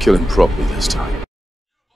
kill him properly this time.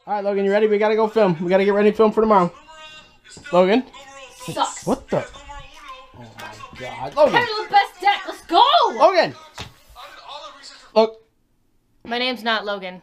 All right, Logan, you ready? We gotta go film. We gotta get ready to film for tomorrow. Logan? Sucks. What the? Oh my god. Logan! Pendulum best deck. Let's go. Logan! Look. My name's not Logan.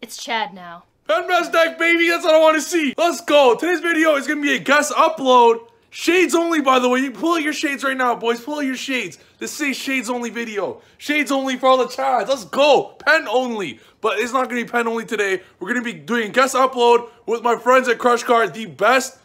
It's Chad now. Penbest deck, baby, that's what I want to see. Let's go. Today's video is going to be a guest upload. Shades only, by the way. You pull out your shades right now, boys. Pull out your shades. This is shades only video. Shades only for all the chads. Let's go. Pen only. But it's not going to be pen only today. We're going to be doing guest upload with my friends at Crush Card, the best,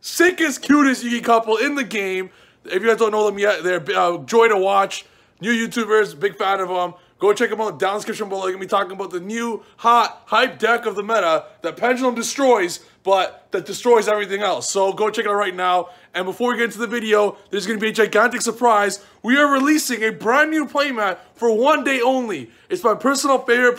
sickest, cutest Yugi couple in the game. If you guys don't know them yet, they're uh, joy to watch. New YouTubers, big fan of them. Go check them out down description below. They're going to be talking about the new, hot, hype deck of the meta that Pendulum destroys, but that destroys everything else. So go check it out right now. And before we get into the video, there's going to be a gigantic surprise. We are releasing a brand new playmat for one day only. It's my personal favorite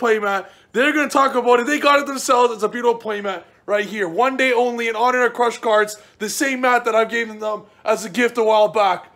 playmat. They're going to talk about it. They got it themselves. It's a beautiful playmat right here. One day only in honor of Crush Cards. The same mat that I've given them as a gift a while back.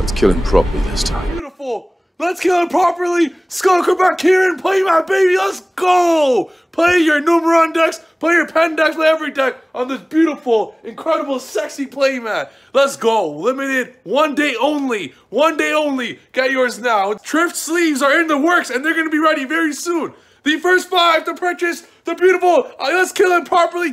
Let's kill him properly this time. Beautiful. Let's kill it properly. Skull come back here and play my baby. Let's go. Play your Numeron decks. Play your pen decks. Play every deck on this beautiful, incredible, sexy playmat. Let's go. Limited. One day only. One day only. Get yours now. Trif sleeves are in the works and they're going to be ready very soon. The first five to purchase the beautiful uh, Let's Kill It Properly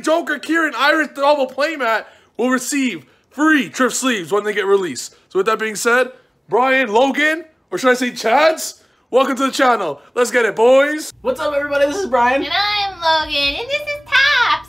Joker Kieran Iris Double Playmat will receive free Trif sleeves when they get released. So with that being said, Brian, Logan, or should I say Chads? Welcome to the channel. Let's get it, boys. What's up, everybody? This is Brian. And I'm Logan, and this is Tops.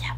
Yep.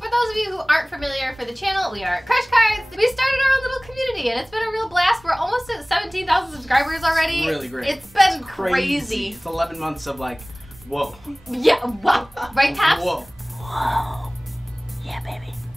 For those of you who aren't familiar for the channel, we are Crush Cards. We started our own little community, and it's been a real blast. We're almost at 17,000 subscribers already. Really great. It's been crazy. It's 11 months of like, whoa. Yeah, wow. Right, Tops? Whoa.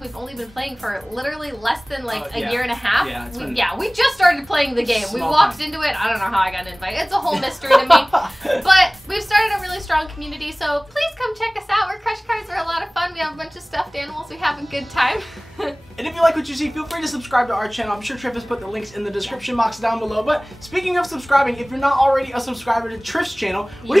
We've only been playing for literally less than like Uh, a yeah. year and a half. Yeah, it's we, been- yeah, we just started playing the game. We walked time. into it. I don't know how I got an invite. It's a whole mystery to me. But we've started a really strong community, so please come check us out. Our crush cards are a lot of fun. We have a bunch of stuffed animals. We have a good time. And if you like what you see, feel free to subscribe to our channel. I'm sure Trif has put the links in the description box down below. But speaking of subscribing, if you're not already a subscriber to Trif's channel, what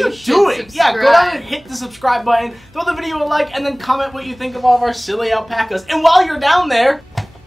You are you doing? Yeah, go down subscribe. and hit the subscribe button, throw the video a like, and then comment what you think of all of our silly alpacas. And while you're down there,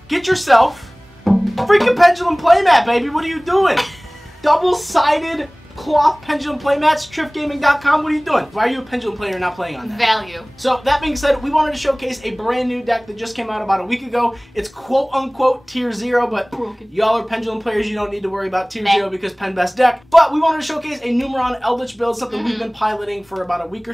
get yourself a freaking pendulum playmat, baby. What are you doing? Double-sided cloth pendulum playmats, trifgaming.com. What are you doing? Why are you a pendulum player not playing on that? Value. So that being said, we wanted to showcase a brand new deck that just came out about a week ago. It's quote unquote tier zero, but y'all are pendulum players. You don't need to worry about tier zero because pen best deck. But we wanted to showcase a Numeron Eldlich build, something Mm-hmm. we've been piloting for about a week or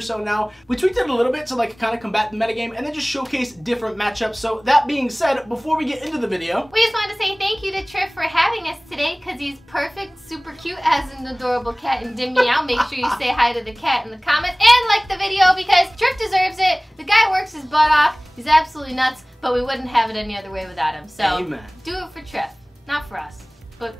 so now. We tweaked it a little bit to like kind of combat the metagame and then just showcase different matchups. So that being said, before we get into the video, We just wanted to say thank you to Trif for having us today because he's perfect, super cute, has an adorable cat and dim meow. Make sure you say hi to the cat in the comments and like the video because Trif deserves it. The guy works his butt off. He's absolutely nuts, but we wouldn't have it any other way without him. So Amen. do it for Trif. Not for us, but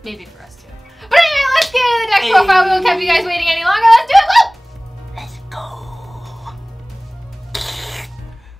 maybe for us too. But anyway, let's get into the deck profile. We won't keep you guys waiting any longer. Let's do it. Woo!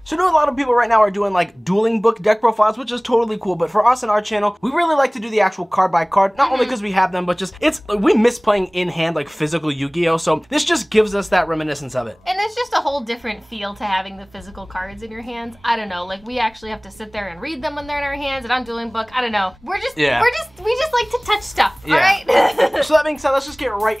So I know a lot of people right now are doing like dueling book deck profiles, which is totally cool. But for us in our channel, we really like to do the actual card by card. Not only mm-hmm. because we have them, but just it's we miss playing in hand like physical Yu-Gi-Oh. So this just gives us that reminiscence of it. And it's just a whole different feel to having the physical cards in your hands. I don't know, like we actually have to sit there and read them when they're in our hands, and I'm dueling book. I don't know. We're just, Yeah. we're just, we just like to touch stuff. Yeah. All right. So that being said, let's just get right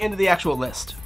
into the actual list.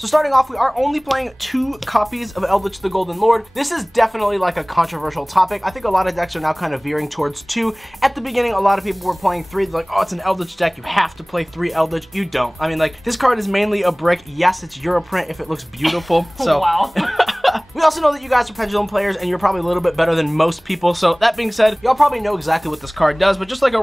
So starting off, we are only playing two copies of Eldlich the Golden Lord. This is definitely like a controversial topic. I think a lot of decks are now kind of veering towards two. At the beginning, a lot of people were playing three. They're like, oh, it's an Eldlich deck. You have to play three Eldlich. You don't. I mean, like, this card is mainly a brick. Yes, it's Europrint if it looks beautiful. So wow. we also know that you guys are pendulum players and you're probably a little bit better than most people. So that being said, y'all probably know exactly what this card does, but just like a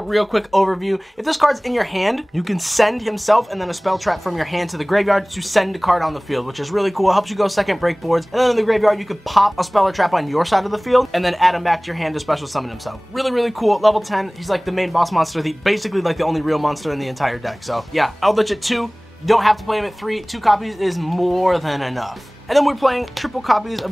real quick overview, if this card's in your hand, you can send himself and then a spell trap from your hand to the graveyard to send a card on the field, which is really cool. It helps you go second break boards. And then in the graveyard, you could pop a spell or trap on your side of the field and then add him back to your hand to special summon himself. Really, really cool. Level 10, he's like the main boss monster, the basically like the only real monster in the entire deck. So yeah, Eldlich at two. You don't have to play him at three. Two copies is more than enough. And then we're playing triple copies of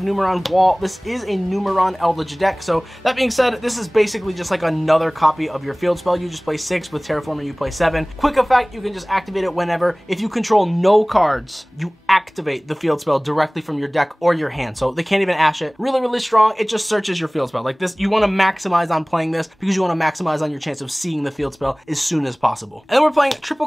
Numeron Wall. This is a Numeron Eldlich deck. So that being said, this is basically just like another copy of your field spell. You just play six with Terraformer, you play seven. Quick effect, you can just activate it whenever. If you control no cards, you activate the field spell directly from your deck or your hand. So they can't even ash it. Really, really strong. It just searches your field spell. Like this, you want to maximize on playing this because you want to maximize on your chance of seeing the field spell as soon as possible. And then we're playing triple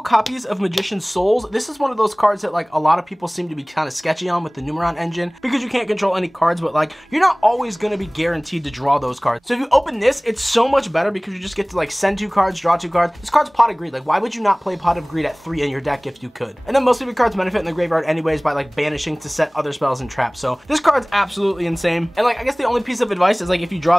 copies of Magician Souls. This is one of those cards that like a lot of people seem to be kind of sketchy on with the Numeron engine because you can't control any cards, but like you're not always going to be guaranteed to draw those cards. So if you open this, it's so much better because you just get to like send two cards, draw two cards. This card's Pot of Greed. Like why would you not play Pot of Greed at three in your deck if you could? And then most of your cards benefit in the graveyard anyways by like banishing to set other spells and traps. So this card's absolutely insane. And like I guess the only piece of advice is like if you draw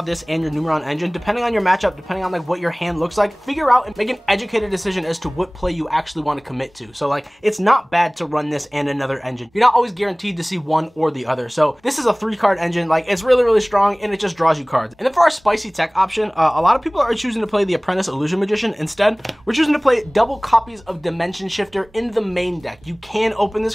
this and your Numeron engine, depending on your matchup, depending on like what your hand looks like, figure out and make an educated decision as to what play you actually want to commit to. So like it's not bad to run this and another engine. You're not always guaranteed to see one or the other. So this is a three card engine. Like it's really, really strong and it just draws you cards. And then for our spicy tech option, uh, a lot of people are choosing to play the Apprentice Illusion Magician. Instead, we're choosing to play double copies of Dimension Shifter in the main deck. You can open this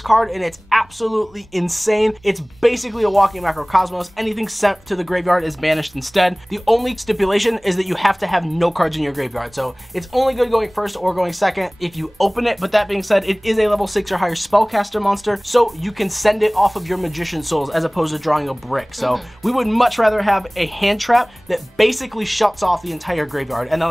card and it's absolutely insane. It's basically a walking macrocosmos. Anything sent to the graveyard is banished instead. The only stipulation is that you have to have no cards in your graveyard. So it's only good going first or going second if you open it. But that being said, it is a level six or higher spellcaster monster. So you can send it off of your magician souls as opposed to drawing a brick. So mm -hmm. we would much rather have a hand trap that basically shuts off the entire graveyard. And then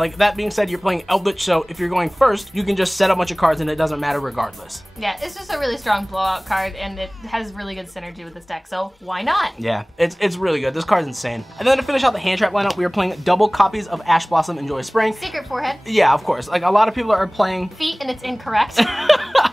like that being said, you're playing Eldlich. So if you're going first, you can just set a bunch of cards and it doesn't matter regardless. Yeah, it's just a really strong blowout card and it has really good synergy with this deck. So why not? Yeah, it's, it's really good. This card's insane. And then to finish out the hand trap lineup, we are playing double copies of Ash Blossom Enjoy Spring. Secret forehead. Yeah, of course. Like a lot of people are playing feet and it's incorrect.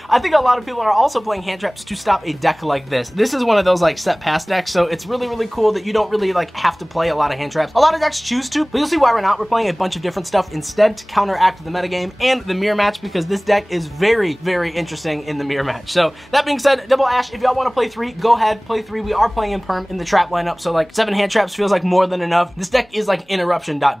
I think a lot of people are also playing hand traps to stop a deck like this. This is one of those like set pass decks, so it's really, really cool that you don't really like have to play a lot of hand traps. A lot of decks choose to, but you'll see why we're not. We're playing a bunch of different stuff instead to counteract the metagame and the mirror match because this deck is very, very interesting in the mirror match. So that being said, Double Ash, if y'all want to play three, go ahead, play three. We are playing in perm in the trap lineup, so like seven hand traps feels like more than enough. This deck is like interruption dot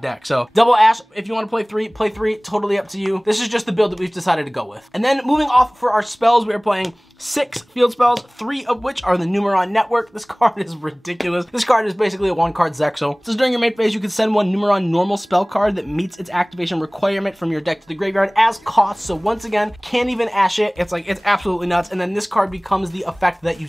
deck. So Double Ash, if you want to play three, play three, totally up to you. This is just the build that we've decided to go with. And then moving off for our spells, we are playing six field spells, three of which are the Numeron Network. This card is ridiculous. This card is basically a one card Zexal. So during your main phase, you can send one Numeron normal spell card that meets its activation requirement from your deck to the graveyard as cost. So once again, can't even ash it. It's like, it's absolutely nuts. And then this card becomes the effect that you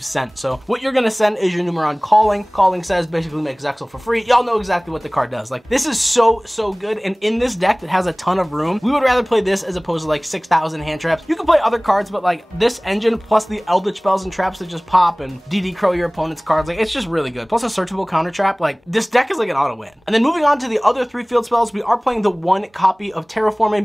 sent. So what you're gonna send is your Numeron Calling. Calling says basically make Zexal for free. Y'all know exactly what the card does. Like this is so, so good. And in this deck that has a ton of room, we would rather play this as opposed to like 6,000 hand traps. You can play other cards, but like this engine plus the Eldlich spells and traps that just pop and DD Crow your opponent's cards. Like, it's just really good. Plus a searchable counter trap. Like, this deck is like an auto win. And then moving on to the other three field spells, we are playing the one copy of Terraforming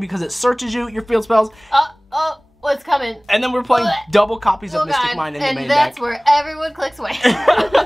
because it searches you, your field spells. Uh, oh. What's coming? And then we're playing double copies of oh Mystic God. Mind in and the main deck. And that's where everyone clicks away.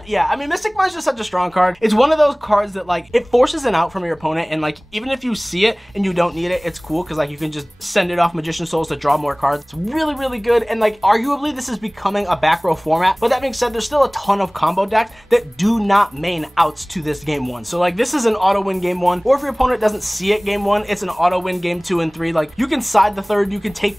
yeah, I mean, Mystic Mind's just such a strong card. It's one of those cards that, like, it forces an out from your opponent, and, like, even if you see it and you don't need it, it's cool, because, like, you can just send it off Magician Souls to draw more cards. It's really, really good, and, like, arguably, this is becoming a back row format. But that being said, there's still a ton of combo decks that do not main outs to this game one. So, like, this is an auto win game one, or if your opponent doesn't see it game one, it's an auto win game two and three. Like, you can side the third, you can take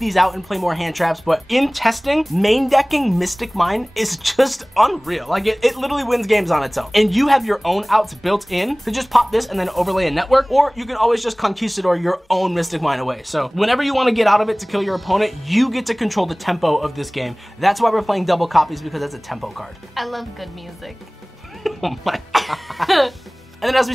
these out and play more hand traps, but in testing, main decking Mystic Mine is just unreal. Like it, it literally wins games on its own. And you have your own outs built in to just pop this and then overlay a network, or you can always just Conquistador your own Mystic Mine away. So whenever you want to get out of it to kill your opponent, you get to control the tempo of this game. That's why we're playing double copies because that's a tempo card. I love good music. oh my god. and then as we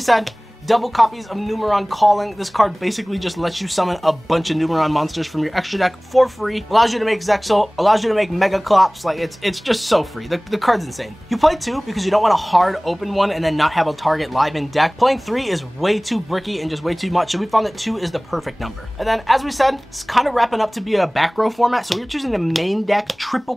said, double copies of Numeron Calling. This card basically just lets you summon a bunch of Numeron monsters from your extra deck for free. Allows you to make Zexal, allows you to make Mega Clops. Like, it's it's just so free. The, the card's insane. You play two because you don't want a hard open one and then not have a target live in deck. Playing three is way too bricky and just way too much, so we found that two is the perfect number. And then, as we said, it's kind of wrapping up to be a back row format, so we're choosing the main deck, triple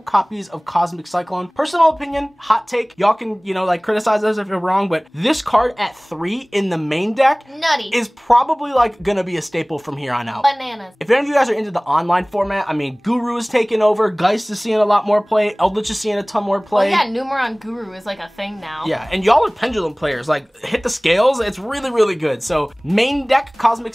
copies of Cosmic Cyclone. Personal opinion, hot take, y'all can, you know, like criticize us if you're wrong, but this card at three in the main main deck Nutty. is probably like gonna be a staple from here on out. Bananas. If any of you guys are into the online format, I mean, Guru is taking over, Geist is seeing a lot more play, Eldlich is seeing a ton more Well, play. yeah, Numeron Guru is like a thing now. Yeah, and y'all are pendulum players. Like, hit the scales. It's really, really good. So, main deck Cosmic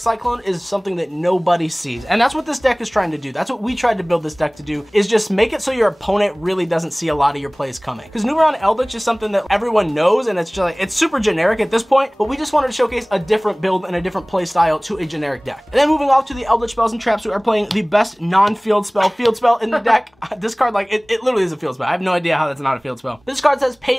Cyclone is something that nobody sees. And that's what this deck is trying to do. That's what we tried to build this deck to do, is just make it so your opponent really doesn't see a lot of your plays coming. Because Numeron Eldlich is something that everyone knows, and it's just like, it's super generic at this point, but we just wanted to showcase a different build and a different play style to a generic deck. And then moving off to the Eldlich spells and traps, we are playing the best non-field spell field spell in the deck. this card, like, it, it literally is a field spell. I have no idea how that's not a field spell. This card says pay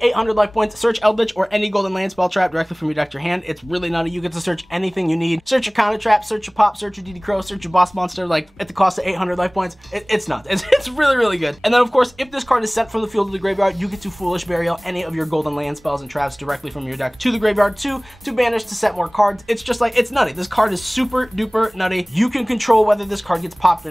800 life points, search Eldlich or any golden land spell trap directly from your deck to your hand. It's really nutty. You get to search anything you need. Search your counter trap, search your pop, search your DD Crow, search your boss monster, like at the cost of 800 life points. It, it's nuts. It's, it's really, really good. And then, of course, if this card is sent from the field to the graveyard, you get to Foolish Burial any of your golden land spells and traps directly from your deck to the graveyard too, to banish to set more cards. It's just like, it's nutty. This card is super duper nutty. You can control whether this card gets popped or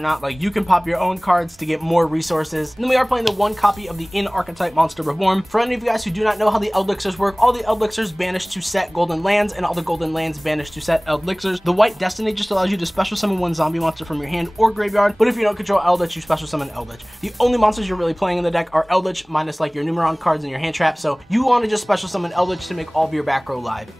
not. Like, you can pop your own cards to get more resources. And then we are playing the one copy of the in archetype Monster Reborn. For any of you guys who do not know how the Eldlixirs work, all the Eldlixirs banish to set golden lands, and all the golden lands banish to set Eldlixirs. The White Destiny just allows you to special summon one zombie monster from your hand or graveyard, but if you don't control Eldlich, you special summon Eldlich. The only monsters you're really playing in the deck are Eldlich, minus like your Numeron cards and your hand trap, so you want to just special summon Eldlich to make all of your back row live.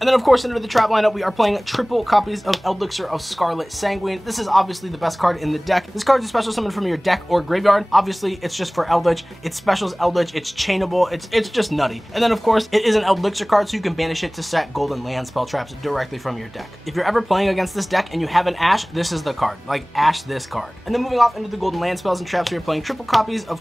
And then of course, into the trap lineup, we are playing triple copies of Eldlixir of Scarlet Sanguine. This is obviously the best card in the deck. This card is a special summon from your deck or graveyard. Obviously, it's just for Eldlich. It specials Eldlich, it's chainable, it's it's just nutty. And then of course, it is an Elixir card, so you can banish it to set golden land spell traps directly from your deck. If you're ever playing against this deck and you have an Ash, this is the card. Like, Ash this card. And then moving off into the golden land spells and traps, we are playing triple copies of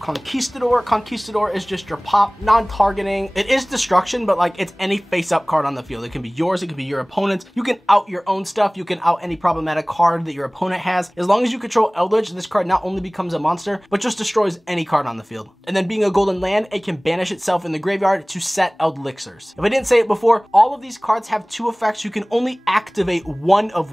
Conquistador. Conquistador is just your pop, non-targeting. It is destruction, but like, it's any face-up card on the field. It can be yours, it can be your opponent's. You can out your own stuff, you can out any problematic card that your opponent has. As long as you control Eldlich, this card not only becomes a monster, but just destroys any card on the field. And then being a golden land, it can banish itself in the graveyard to set Eldlixirs. If I didn't say it before, all of these cards have two effects. You can only activate one of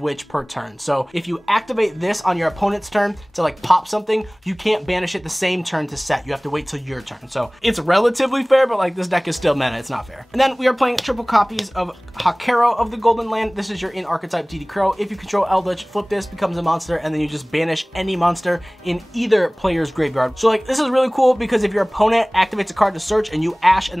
which per turn. So if you activate this on your opponent's turn to like pop something, you can't banish it the same turn to set. You have to wait till your turn. So it's relatively fair, but like this deck is still meta. It's not fair. And then we are playing triple copies of Huaquero of the Golden Land. This is your in archetype DD Crow. If you control Eldlich, flip this, becomes a monster, and then you just banish any monster in either player's graveyard. So like this is really cool because if your opponent activates a card to search and you ash and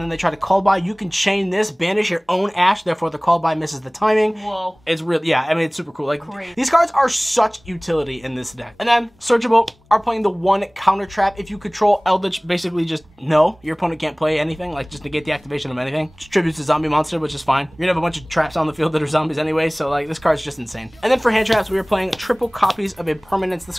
then they try to call by, you can chain this, banish your own ash, therefore the call by misses the timing. Whoa. It's really, yeah, I mean, it's super cool. Like, Great. these cards are such utility in this deck. And then, Searchable are playing the one counter trap. If you control Eldlich, basically just no, your opponent can't play anything, like just negate the activation of anything. Just tributes to zombie monster, which is fine. You're gonna have a bunch of traps on the field that are zombies anyway, so like, this card's just insane. And then for hand traps, we are playing triple copies of Impermanence. This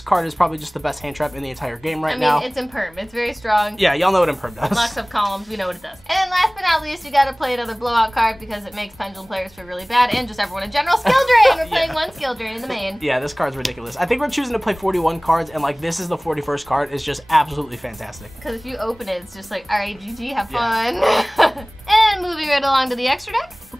card is probably just the best hand trap in the entire game right I mean, now. it's imperm. It's very strong. yeah, y'all know what Imperm does. Locks up columns, we know what it does. And then last but not least, you gotta play another blowout card because it makes pendulum players feel really bad and just everyone in general skill drain. We're playing one skill drain in the main. Yeah, this card's ridiculous. I think we're choosing to play 41 cards, and like this is the 41st card. It's just absolutely fantastic. Because if you open it, it's just like, alright, GG, have Yeah. fun. and moving right along to the extra deck. We're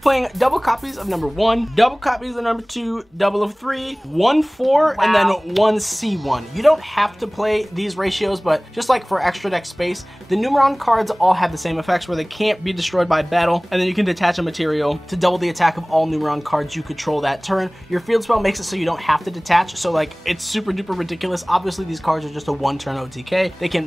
playing double copies of number one, double copies of number two, double of three, one four, and then one C1. You don't have to play these ratios, but just like for extra deck space, the Numeron cards all have the same effects where they can't be destroyed by battle, and then you can detach a material to double the attack of all Numeron cards you control that turn. Your field spell makes it so you don't have to detach, so like it's super duper ridiculous. Obviously, these cards are just a one turn OTK. They can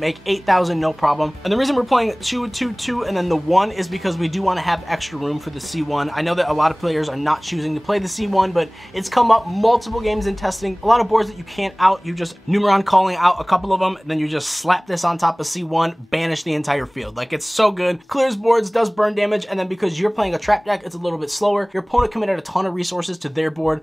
make 8,000 no problem. And the reason we're playing two, two, two, and then the one is because we do want to have extra room for the C1. I know that a lot of players are not choosing to play the C1, but it's come up multiple games in testing. A lot of boards that you can't out, you just Numeron calling out a couple of them, and then you just slap this on top of C1, banish the entire field. Like it's so good. Clears boards, does burn damage, and then because you're playing a trap deck, it's a little bit slower. Your opponent committed a ton of resources to their board.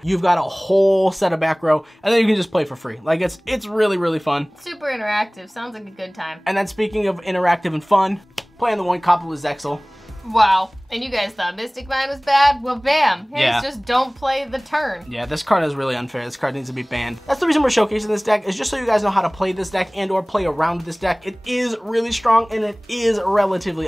You've got a whole set of back row, and then you can just play for free. Like it's it's really really fun. Super interactive. Sounds like a good time. And then speaking of interactive and fun, playing the one copy with Zexal. Wow. And you guys thought Mystic Mine was bad? Well, bam. Here's Yeah. just don't play the turn. Yeah, this card is really unfair. This card needs to be banned. That's the reason we're showcasing this deck, is just so you guys know how to play this deck and or play around this deck. It is really strong and it is relatively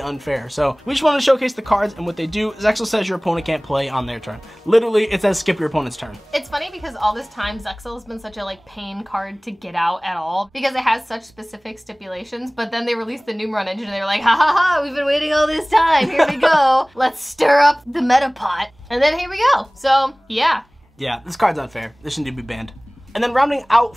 unfair. So we just want to showcase the cards and what they do. Zexal says your opponent can't play on their turn. Literally, it says skip your opponent's turn. It's funny because all this time Zexal has been such a like pain card to get out at all because it has such specific stipulations. But then they released the Numeron engine and they were like, ha ha ha, we've been waiting all this time. Here's we go. Let's stir up the meta pot. And then here we go. So, yeah. Yeah, this card's unfair. This should be banned. And then rounding out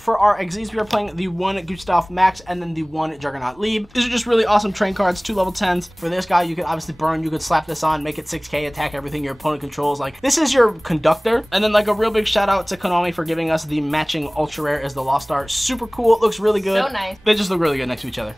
for our XZs, we are playing the one Gustav Max and then the one Juggernaut Lieb. These are just really awesome train cards, two level 10s. For this guy, you could obviously burn, you could slap this on, make it 6k, attack everything your opponent controls. Like, this is your conductor. And then like a real big shout out to Konami for giving us the matching ultra rare as the Lost Art. Super cool, it looks really good. So nice. They just look really good next to each other.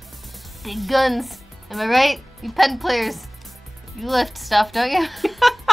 Big guns. Am I right? You pen players. You lift stuff, don't you?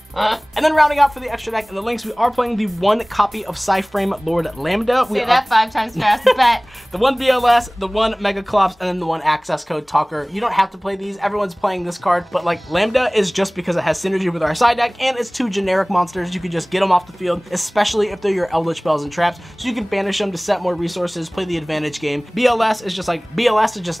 Uh, and then rounding out for the extra deck and the links, we are playing the one copy of Cyframe Lord Lambda. we Say are- that five times fast. Bet. the one BLS, the one Mega Clops, and then the one Access Code Talker. You don't have to play these. Everyone's playing this card, but like Lambda is just because it has synergy with our side deck, and it's two generic monsters. You can just get them off the field, especially if they're your Eldlich Bells and Traps. So you can banish them to set more resources, play the advantage game. BLS is just like BLS is just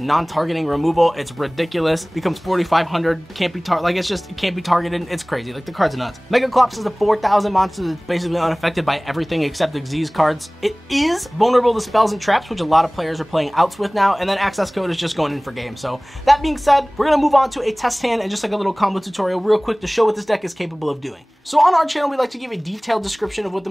non-targeting removal. It's ridiculous. Becomes 4,500. Can't be tar like it's just it can't be targeted. It's crazy. Like the card's nuts. Mega Clops is a 4,000 monster that's basically unaffected by everything except the Xyz cards. It is vulnerable to spells and traps, which a lot of players are playing outs with now, and then access code is just going in for game. So that being said, we're gonna move on to a test hand and just like a little combo tutorial real quick to show what this deck is capable of doing. So on our channel, we like to give a detailed description of what the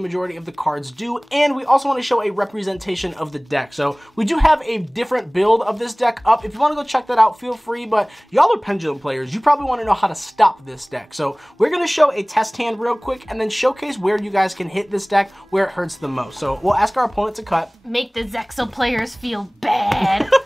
majority of the cards do, and we also want to show a representation of the deck. So we do have a different build of this deck up. If you want to go check that out, feel free, but y'all are Pendulum players. You probably want to know how to stop this deck. So we're going to show a test hand real quick and then showcase where you guys can hit this deck where it hurts the most. So we'll ask our opponent to cut. Make the Zexal players feel bad.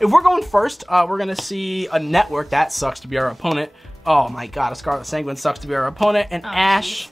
If we're going first, uh, we're going to see a network. That sucks to be our opponent. Oh my god, a Scarlet Sanguine sucks to be our opponent. An Ash.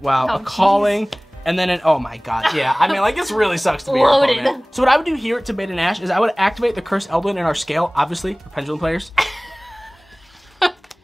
Wow, Oh, a Calling. And then an, oh my god, yeah. I mean, like, this really sucks to be our Loaded. opponent. So what I would do here to bait an Ash is I would activate the Cursed Eldland in our scale, obviously, for Pendulum players.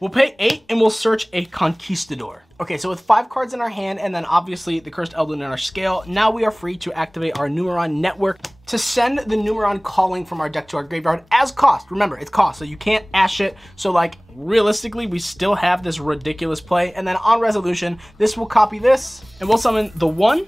We'll pay eight and we'll search a Conquistador. Okay, so with five cards in our hand and then obviously the Cursed Eldland in our scale, now we are free to activate our Numeron network to send the Numeron calling from our deck to our graveyard as cost. Remember, it's cost, so you can't ash it. So like, realistically, we still have this ridiculous play. And then on resolution, this will copy this and we'll summon the one,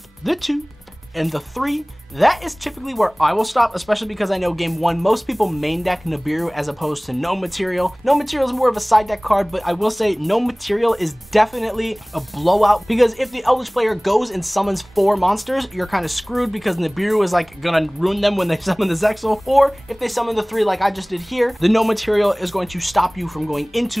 the two, and the three. That is typically where I will stop, especially because I know game one, most people main deck Nibiru as opposed to no material. No material is more of a side deck card, but I will say no material is definitely a blowout because if the Eldlich player goes and summons four monsters, you're kind of screwed because Nibiru is like gonna ruin them when they summon the Zexal. Or if they summon the three like I just did here, the no material is going to stop you from going into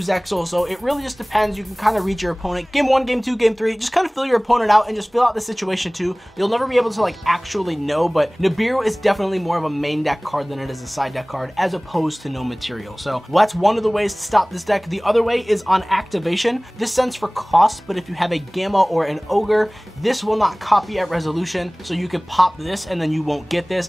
Zexal. So it really just depends. You can kind of read your opponent. Game one, game two, game three, just kind of fill your opponent out and just fill out the situation too. You'll never be able to like actually know, but Nibiru is definitely more of a main deck card than it is a side deck card as opposed to no material. So that's one of the ways to stop this deck. The other way is on activation. This sends for cost, but if you have a Gamma or an Ogre, this will not copy at resolution. So you could pop this and then you won't get this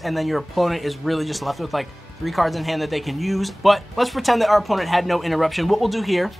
and then your opponent is really just left with like three cards in hand that they can use. But let's pretend that our opponent had no interruption. What we'll do here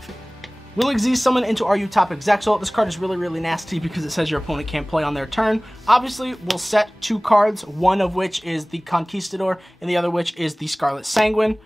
Will Xyz summon into our Utopic Zexal? This card is really, really nasty because it says your opponent can't play on their turn. Obviously, we'll set two cards, one of which is the Conquistador, and the other which is the Scarlet Sanguine.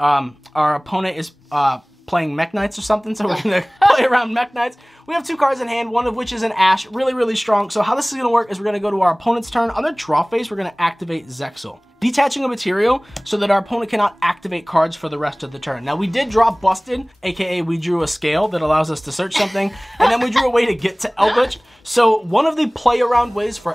Um, our opponent is uh, playing Mekk-Knights or something, so we're gonna play around Mekk-Knights. We have two cards in hand, one of which is an Ash, really, really strong. So how this is gonna work is we're gonna go to our opponent's turn. On their draw phase, we're gonna activate Zexal detaching a material so that our opponent cannot activate cards for the rest of the turn. Now we did draw Busted, aka we drew a scale that allows us to search something, and then we drew a way to get to Eldlich. So one of the play around ways for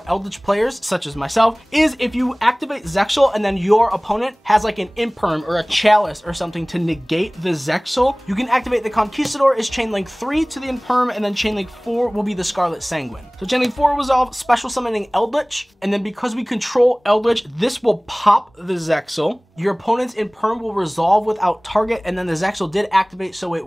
Eldlich players, such as myself, is if you activate Zexal and then your opponent has like an Imperm or a Chalice or something to negate the Zexal, you can activate the Conquistador is Chainlink 3 to the Imperm, and then Chainlink 4 will be the Scarlet Sanguine. So Chainlink 4 will resolve special summoning Eldlich, and then because we control Eldlich, this will pop the Zexal. Your opponent's Imperm will resolve without target, and then the Zexal did activate, so it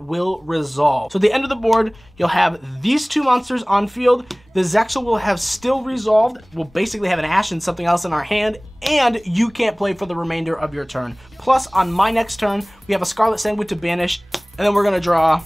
will resolve. So at the end of the board, you'll have these two monsters on field. The Zexal will have still resolved. We'll basically have an Ash and something else in our hand, and you can't play for the remainder of your turn. Plus, on my next turn, we have a Scarlet Sanguine to banish, and then we're gonna draw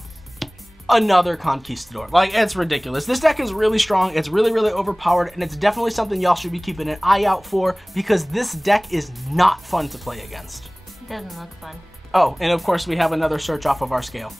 another Conquistador. Like, it's ridiculous. This deck is really strong, it's really, really overpowered, and it's definitely something y'all should be keeping an eye out for because this deck is not fun to play against. Doesn't look fun. Oh, and of course we have another search off of our scale.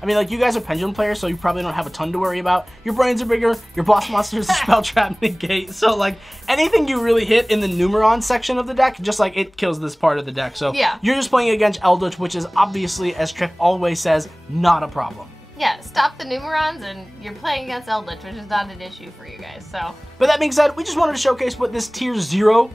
I mean, like, you guys are Pendulum players, so you probably don't have a ton to worry about. Your brains are bigger, your boss monster is a Spell Trap Negate, so, like, anything you really hit in the Numeron section of the deck, just like it kills this part of the deck. So, Yeah. you're just playing against Eldlich, which is obviously, as Trif always says, not a problem. Yeah, stop the numerons and you're playing against Eldlich, which is not an issue for you guys. So But that being said, we just wanted to showcase what this tier zero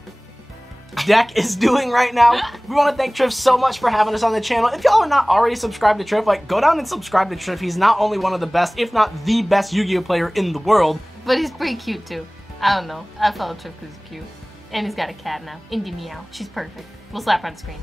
deck is doing right now. We want to thank Trif so much for having us on the channel. If y'all are not already subscribed to Trif, like go down and subscribe to Trif. He's not only one of the best, if not the best Yu-Gi-Oh player in the world. But he's pretty cute too. I don't know. I follow Trif because he's cute. And he's got a cat now. Indy Meow. She's perfect. We'll slap her on the screen.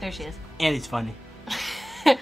There she is. And he's funny.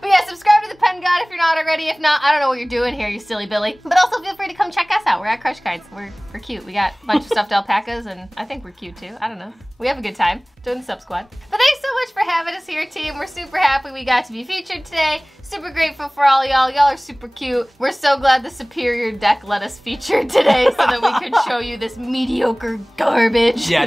But yeah, subscribe Pen God if you're not already. If not, I don't know what you're doing here, you silly Billy. But also feel free to come check us out. We're at Crush Cards. We're, we're cute. We got a bunch of stuffed alpacas, and I think we're cute too. I don't know. We have a good time. Join the sub squad. But thanks so much for having us here, team. We're super happy we got to be featured today. Super grateful for all y'all. Y'all are super cute. We're so glad the Superior deck let us feature today so that we could show you this mediocre garbage. Yeah,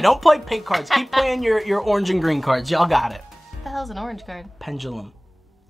don't play pink cards. Keep playing your, your orange and green cards. Y'all got it. What the hell's an orange card? Pendulum.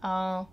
Oh.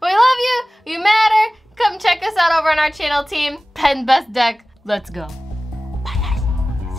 We love you. You matter. Come check us out over on our channel team. Pen Best Deck. Let's go. Bye guys.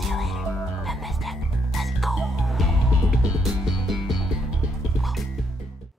See you later. Pen Best Deck. Let's go.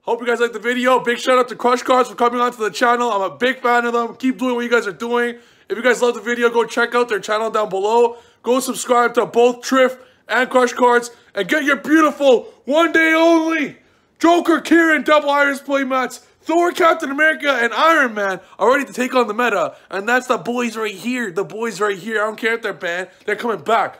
Hope you guys liked the video. Big shout out to Crush Cards for coming onto the channel. I'm a big fan of them. Keep doing what you guys are doing. If you guys love the video, go check out their channel down below. Go subscribe to both Trif and Crush Cards and get your beautiful one day only Joker, Kieran, Double Irons playmats. Thor, Captain America, and Iron Man are ready to take on the meta, and that's the boys right here. The boys right here. I don't care if they're banned, they're coming back.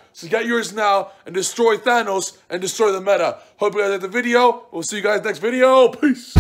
So get yours now and destroy Thanos and destroy the meta. Hope you guys liked the video. We'll see you guys next video. Peace.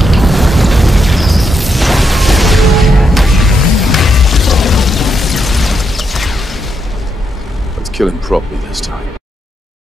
Let's kill him properly this time.